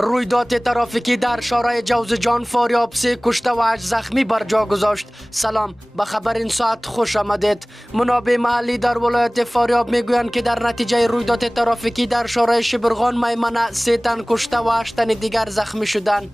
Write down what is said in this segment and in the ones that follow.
رویداد ترافیکی در شارع جوزجان فاریاب سه کشته و هشت زخمی بر جا گذاشت. سلام به خبر این ساعت خوش آمدید. منابع محلی در ولایت فاریاب می‌گویند که در نتیجه رویداد ترافیکی در شارع شبرغان میمنه سه تن کشته و هشت تن دیگر زخمی شدند.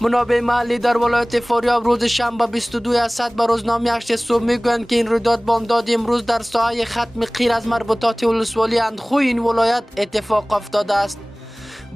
منابع محلی در ولایت فاریاب روز شنبه 22 اسد به روزنامه هشت صبح می‌گویند که این رویداد بامداد امروز در ساحه ختم قیر از مربوطات ولسوالی اندخوی این ولایت اتفاق افتاده است.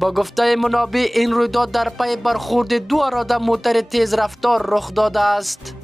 با گفته منابع این رویداد در پی برخورد دو اراده موتر تیز رفتار رخ داده است.